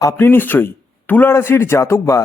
আপনি নিশ্চয়ই তুলা রাশির জাতক বা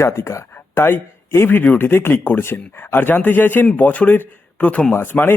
জাতিকা, তাই এই ভিডিওটিতে ক্লিক করেছেন। আর জানতে চাইছেন বছরের প্রথম মাস মানে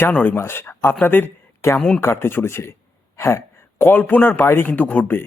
জানুয়ারি মাস, আপনাদের কেমন কাটতে চলেছে? হ্যাঁ কল্পনার বাইরে কিন্তু ঘটবে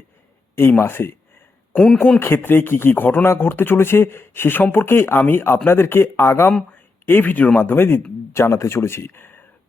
এই মাসে। কোন কোন ক্ষেত্রে কি কি ঘটনা ঘটতে চলেছে, সে সম্পর্কে আমি আপনাদেরকে আগাম এই ভিডিওর মাধ্যমে জানাতে চলেছি।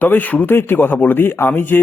তবে শুরুতে একটি কথা বলে দিই, আমি যে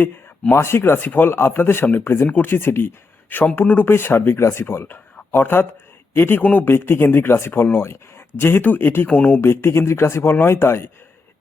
মাসিক রাশিফল আপনাদের সামনে প্রেজেন্ট করছি, সেটি সম্পূর্ণরূপে সার্বিক রাশিফল। অর্থাৎ এটি কোনো ব্যক্তিকেন্দ্রিক রাশিফল নয়। যেহেতু এটি কোনো ব্যক্তিকেন্দ্রিক রাশিফল নয়, তাই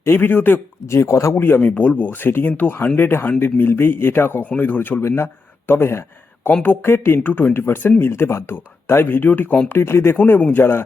এই ভিডিওতে যে কথাগুলি আমি বলব, সেটি কিন্তু হান্ড্রেডে হান্ড্রেড মিলবেই। এটা কখনোই ধরে চলবেন না। তবে হ্যাঁ কমপক্ষে টেন টু টোয়েন্টি পার্সেন্ট মিলতে বাধ্য। তাই ভিডিওটি কমপ্লিটলি দেখুন এবং যারা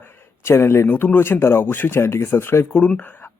চ্যানেলে নতুন রয়েছেন, তারা অবশ্যই চ্যানেলটিকে সাবস্ক্রাইব করুন।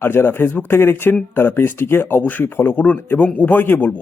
আর যারা ফেসবুক থেকে দেখছেন, তারা পেজটিকে অবশ্যই ফলো করুন এবং উভয়কে বলব,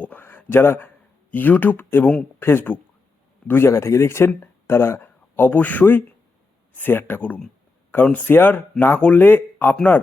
যারা ইউটিউব এবং ফেসবুক দুই জায়গা থেকে দেখছেন, তারা অবশ্যই শেয়ারটা করুন। কারণ শেয়ার না করলে আপনার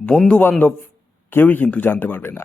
বন্ধু বান্ধব কেউই কিন্তু জানতে পারবে না।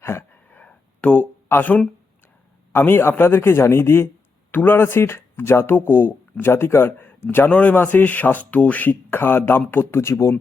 হ্যাঁ তো আসুন, আমি আপনাদেরকে জানিয়ে দিই, তুলারাশির জাতক ও জাতিকার জানুয়ারি মাসে স্বাস্থ্য, শিক্ষা, দাম্পত্য জীবন,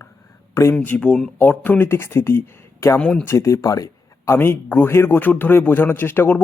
প্রেম জীবন, অর্থনৈতিক স্থিতি কেমন যেতে পারে, আমি গ্রহের গোচর ধরে বোঝানোর চেষ্টা করব,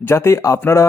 যাতে আপনারা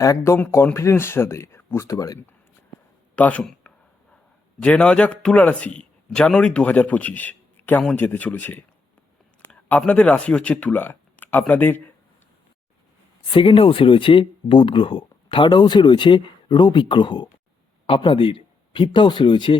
একদম কনফিডেন্সের সাথে বুঝতে পারেন। তা আসুন যে নেওয়া যাক তুলা রাশি, জানুয়ারি দু হাজার পঁচিশ, কেমন যেতে চলেছে? আপনাদের রাশি হচ্ছে তুলা, আপনাদের সেকেন্ড হাউসে রয়েছে বুধ গ্রহ থার্ড হাউসে রয়েছে রবি গ্রহ, আপনাদের ফিফথ হাউসে রয়েছে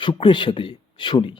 শুক্রের সাথে শনি,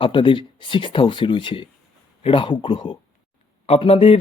আপনাদের সিক্সথ হাউসে রয়েছে রাহু গ্রহ, আপনাদের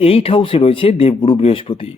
এইট হাউসে রয়েছে দেবগুরু বৃহস্পতি।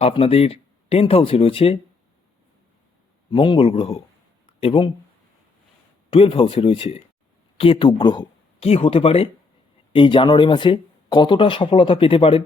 আপনাদের টেন্থ হাউসে রয়েছে মঙ্গল গ্রহ এবং টুয়েলভ হাউসে রয়েছে কেতু গ্রহ। কি হতে পারে? এই জানুয়ারি মাসে কতটা সফলতা পেতে পারেন?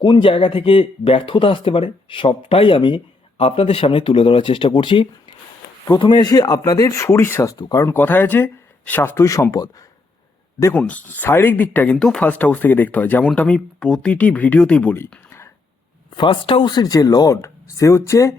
কোন জায়গা থেকে ব্যর্থতা আসতে পারে? সবটাই আমি আপনাদের সামনে তুলে ধরার চেষ্টা করছি। প্রথমে আসি আপনাদের শরীর স্বাস্থ্য, কারণ কথায় আছে স্বাস্থ্যই সম্পদ। দেখুন, শারীরিক দিকটা কিন্তু ফার্স্ট হাউস থেকে দেখতে হয়। যেমনটা আমি প্রতিটি ভিডিওতেই বলি। ফার্স্ট হাউসের যে লর্ড সে হচ্ছে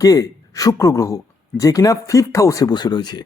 কে? শুক্র গ্রহ, যে কিনা ফিফথ হাউসে বসে রয়েছে।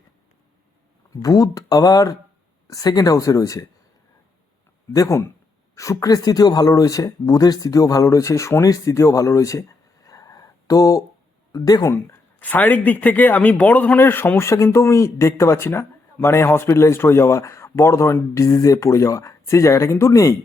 বুধ আবার সেকেন্ড হাউসে রয়েছে। দেখুন, শুক্রের স্থিতিও ভালো রয়েছে, বুধের স্থিতিও ভালো রয়েছে, শনির স্থিতিও ভালো রয়েছে। তো, দেখুন, শারীরিক দিক থেকে আমি বড় ধরনের সমস্যা কিন্তু আমি দেখতে পাচ্ছি না। মানে হসপিটালাইজড হয়ে যাওয়া, বড় ধরনের ডিজিজে পড়ে যাওয়া, সেই জায়গাটা কিন্তু নেই।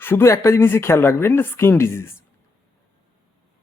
শুধু একটা জিনিসই খেয়াল রাখবেন স্কিন ডিজিজ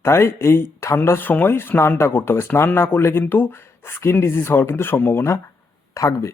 তাই এই ঠান্ডার সময় স্নানটা করতে হবে। স্নান না করলে কিন্তু স্কিন ডিজিজ হওয়ার কিন্তু সম্ভাবনা থাকবে।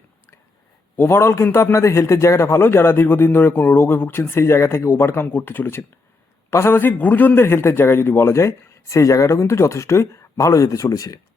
ওভারঅল কিন্তু আপনাদের হেলথের জায়গাটা ভালো। যারা দীর্ঘদিন ধরে কোনো রোগে ভুগছেন, সেই জায়গা থেকে ওভারকাম করতে চলেছেন। পাশাপাশি গুরুজনদের হেলথের জায়গায় যদি বলা যায়, সেই জায়গাটাও কিন্তু যথেষ্টই ভালো যেতে চলেছে।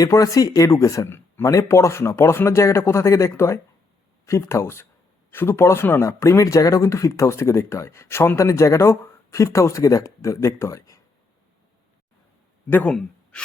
এরপর আসি এডুকেশন মানে পড়াশোনা। পড়াশোনার জায়গাটা কোথা থেকে দেখতে হয়? ফিফথ হাউস শুধু পড়াশোনা না, প্রেমের জায়গাটাও কিন্তু ফিফথ হাউস থেকে দেখতে হয়। সন্তানের জায়গাটাও ফিফথ হাউস থেকে দেখতে হয়। দেখুন,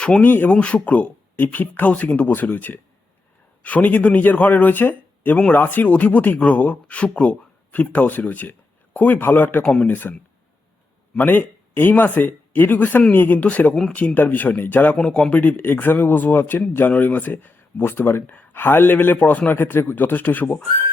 শনি এবং শুক্র এই ফিফথ হাউসে কিন্তু বসে রয়েছে। শনি কিন্তু নিজের ঘরে রয়েছে এবং রাশির অধিপতি গ্রহ শুক্র ফিফথ হাউসে রয়েছে। খুবই ভালো একটা কম্বিনেশন মানে এই মাসে এডুকেশন নিয়ে কিন্তু সেরকম চিন্তার বিষয় নেই। যারা কোনো কম্পিটিটিভ এক্সামে বসবো ভাবছেন জানুয়ারি মাসে বসতে পারেন। হায়ার লেভেলে পড়াশোনার ক্ষেত্রে যথেষ্ট শুভ।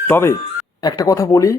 তবে একটা কথা বলি,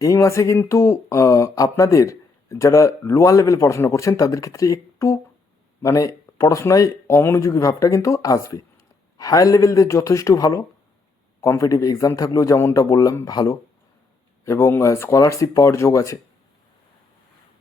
এই মাসে কিন্তু আপনাদের যারা লোয়ার লেভেল পড়াশোনা করছেন, তাদের ক্ষেত্রে একটু মানে পড়াশোনায় অমনোযোগী ভাবটা কিন্তু আসবে। হায়ার লেভেলদের যথেষ্ট ভালো। কম্পিটিটিভ এক্সাম থাকলেও যেমনটা বললাম, ভালো। এবং স্কলারশিপ পাওয়ার যোগ আছে।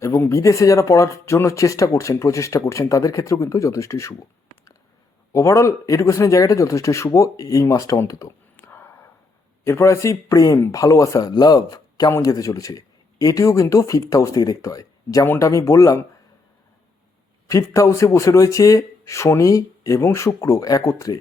এবং বিদেশে যারা পড়ার জন্য চেষ্টা করছেন, প্রচেষ্টা করছেন, তাদের ক্ষেত্রেও কিন্তু যথেষ্টই শুভ। ওভারঅল এডুকেশনের জায়গাটা যথেষ্টই শুভ এই মাসটা অন্তত। এরপর আসি প্রেম, ভালোবাসা লাভ কেমন যেতে চলেছে? এটিও কিন্তু ফিফথ হাউস থেকে দেখতে হয়। যেমনটা আমি বললাম ফিফথ হাউসে বসে রয়েছে শনি এবং শুক্র একত্রে।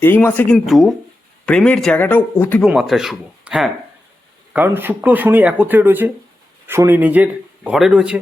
এই মাসে কিন্তু প্রেমের জায়গাটাও অতীব মাত্রায় শুভ। হ্যাঁ কারণ শুক্র, শনি একত্রে রয়েছে। শনি নিজের ঘরে রয়েছে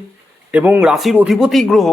এবং রাশির অধিপতি গ্রহ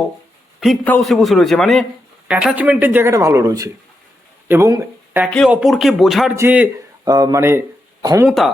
ফিফথ হাউসে বসে রয়েছে মানে অ্যাটাচমেন্টের জায়গাটা ভালো রয়েছে। এবং একে অপরকে বোঝার যে মানে ক্ষমতা,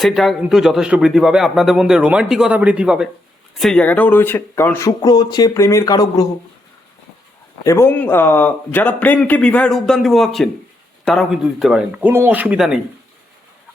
সেটা কিন্তু যথেষ্ট বৃদ্ধি পাবে। আপনাদের মধ্যে রোমান্টিকতা বৃদ্ধি পাবে। সেই জায়গাটাও রয়েছে, কারণ শুক্র হচ্ছে প্রেমের কারক গ্রহ। এবং যারা প্রেমকে বিবাহের রূপদান দিব ভাবছেন, তারাও কিন্তু দিতে পারেন, কোনো অসুবিধা নেই।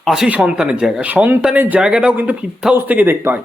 আসি সন্তানের জায়গা, সন্তানের জায়গাটাও কিন্তু ফিফথ হাউস থেকে দেখতে হয়।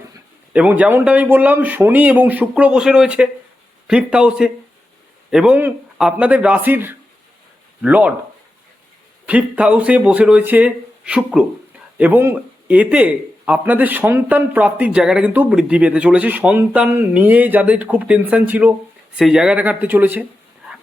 এবং যেমনটা আমি বললাম, শনি এবং শুক্র বসে রয়েছে ফিফথ হাউসে এবং আপনাদের রাশির লর্ড ফিফথ হাউসে বসে রয়েছে শুক্র। এবং এতে আপনাদের সন্তান প্রাপ্তির জায়গাটা কিন্তু বৃদ্ধি পেতে চলেছে। সন্তান নিয়ে যাদের খুব টেনশন ছিল, সেই জায়গাটা কাটতে চলেছে।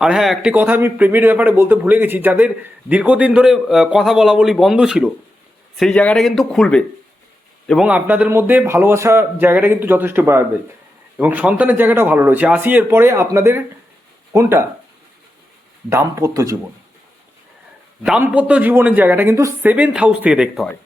আর হ্যাঁ একটি কথা আমি প্রেমের ব্যাপারে বলতে ভুলে গেছি, যাদের দীর্ঘদিন ধরে কথা বলা বলি বন্ধ ছিল, সেই জায়গাটা কিন্তু খুলবে। এবং আপনাদের মধ্যে ভালোবাসার জায়গাটা কিন্তু যথেষ্ট বাড়বে এবং সন্তানের জায়গাটা ভালো রয়েছে। আসি এরপরে আপনাদের কোনটা? দাম্পত্য জীবন। দাম্পত্য জীবনের জায়গাটা কিন্তু সেভেন্থ হাউস থেকে দেখতে হয়।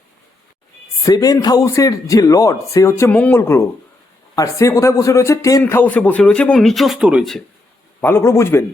সেভেন্থ হাউসের যে লর্ড সে হচ্ছে মঙ্গল গ্রহ। আর সে কোথায় বসে রয়েছে? টেন্থ হাউসে বসে রয়েছে এবং নিচস্থ রয়েছে। ভালো করে বুঝবেন।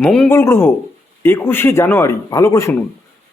মঙ্গল গ্রহ, একুশে জানুয়ারি, ভালো করে শুনুন।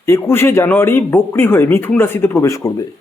একুশে জানুয়ারি বকরি হয়ে মিথুন রাশিতে প্রবেশ করবে।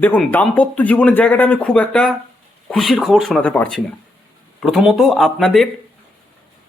দেখুন, দাম্পত্য জীবনের জায়গাটা আমি খুব একটা খুশির খবর শোনাতে পারছি না। প্রথমত আপনাদের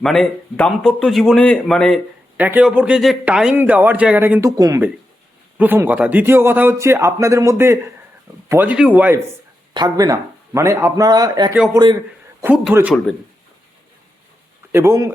মানে দাম্পত্য জীবনে মানে একে অপরকে যে টাইম দেওয়ার জায়গাটা কিন্তু কমবে। প্রথম কথা। দ্বিতীয় কথা হচ্ছে, আপনাদের মধ্যে পজিটিভ ওয়াইবস থাকবে না। মানে আপনারা একে অপরের খুদ ধরে চলবেন। এবং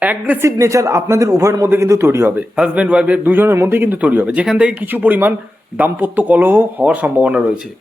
অ্যাগ্রেসিভ নেচার আপনাদের উভয়ের মধ্যে কিন্তু তৈরি হবে। হাজব্যান্ড ওয়াইফের দুজনের মধ্যে কিন্তু তৈরি হবে। যেখান থেকে কিছু পরিমাণ দাম্পত্য কলহ হওয়ার সম্ভাবনা রয়েছে।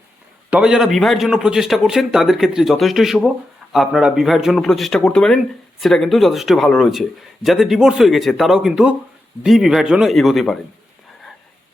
তবে যারা বিবাহের জন্য প্রচেষ্টা করছেন, তাদের ক্ষেত্রে যথেষ্টই শুভ। আপনারা বিবাহের জন্য প্রচেষ্টা করতে পারেন, সেটা কিন্তু যথেষ্ট ভালো রয়েছে। যাদের ডিভোর্স হয়ে গেছে, তারাও কিন্তু দ্বি বিবাহের জন্য এগোতে পারেন।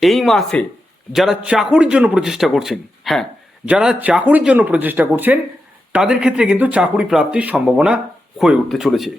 এই মাসে যারা চাকুরির জন্য প্রচেষ্টা করছেন হ্যাঁ যারা চাকুরির জন্য প্রচেষ্টা করছেন, তাদের ক্ষেত্রে কিন্তু চাকুরি প্রাপ্তির সম্ভাবনা হয়ে উঠতে চলেছে।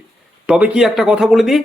তবে কি একটা কথা বলে দিই?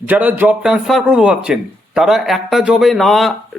যারা জব ট্রান্সফার করব ভাবছেন, তারা একটা জবে না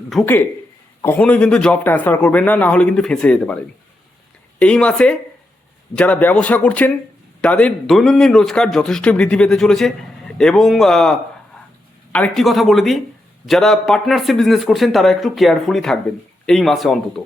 ঢুকে কখনোই কিন্তু জব ট্রান্সফার করবেন না না হলে কিন্তু ফেঁসে যেতে পারেন। এই মাসে যারা ব্যবসা করছেন, তাদের দৈনন্দিন রোজগার যথেষ্ট বৃদ্ধি পেতে চলেছে এবং আরেকটি কথা বলে দিই, যারা পার্টনারশিপ বিজনেস করছেন, তারা একটু কেয়ারফুলি থাকবেন এই মাসে অন্তত।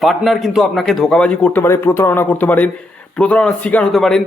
পার্টনার কিন্তু আপনাকে ধোকাবাজি করতে পারে, প্রতারণা করতে পারেন প্রতারণার শিকার হতে পারেন।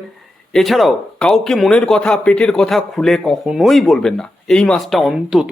এছাড়াও কাউকে মনের কথা, পেটের কথা খুলে কখনোই বলবেন না এই মাসটা অন্তত।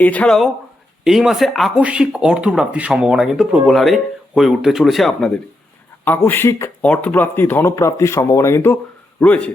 এছাড়াও এই মাসে আকস্মিক অর্থপ্রাপ্তির সম্ভাবনা কিন্তু প্রবল হারে হয়ে উঠতে চলেছে আপনাদের। আকস্মিক অর্থপ্রাপ্তি, ধনপ্রাপ্তির সম্ভাবনা কিন্তু রয়েছে।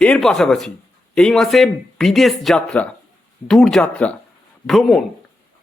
এর পাশাপাশি এই মাসে বিদেশ যাত্রা, দূর যাত্রা, ভ্রমণ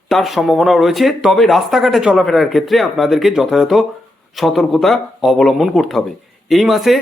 তার সম্ভাবনা রয়েছে। তবে রাস্তাঘাটে চলাফেরার ক্ষেত্রে আপনাদেরকে যথাযথ সতর্কতা অবলম্বন করতে হবে। এই মাসে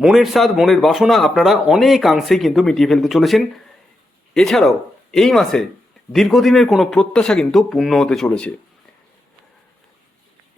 মনের স্বাদ, মনের বাসনা আপনারা অনেকাংশেই কিন্তু মিটিয়ে ফেলতে চলেছেন। এছাড়াও এই মাসে দীর্ঘদিনের কোনো প্রত্যাশা কিন্তু পূর্ণ হতে চলেছে।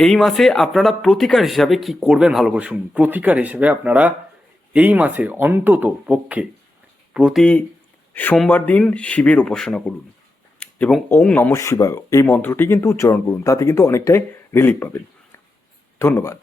এই মাসে আপনারা প্রতিকার হিসাবে কি করবেন ভালো করে শুনুন। প্রতিকার হিসাবে আপনারা এই মাসে অন্তত পক্ষে প্রতি সোমবার দিন শিবের উপাসনা করুন এবং ওং নম শিবায় এই মন্ত্রটি কিন্তু উচ্চারণ করুন, তাতে কিন্তু অনেকটাই রিলিফ পাবেন। ধন্যবাদ।